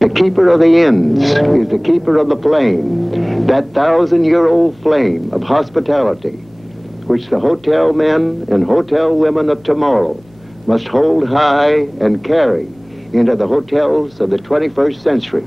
The keeper of the inns is the keeper of the flame, that thousand-year-old flame of hospitality, which the hotel men and hotel women of tomorrow must hold high and carry into the hotels of the 21st century.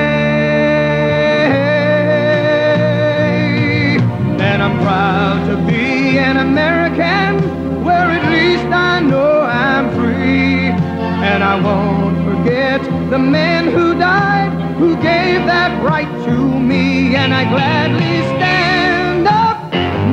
I won't forget the men who died, who gave that right to me. And I gladly stand up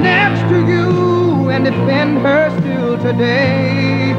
next to you and defend her still today.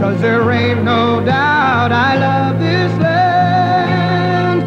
Cause there ain't no doubt I love this land.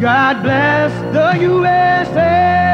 God bless the USA.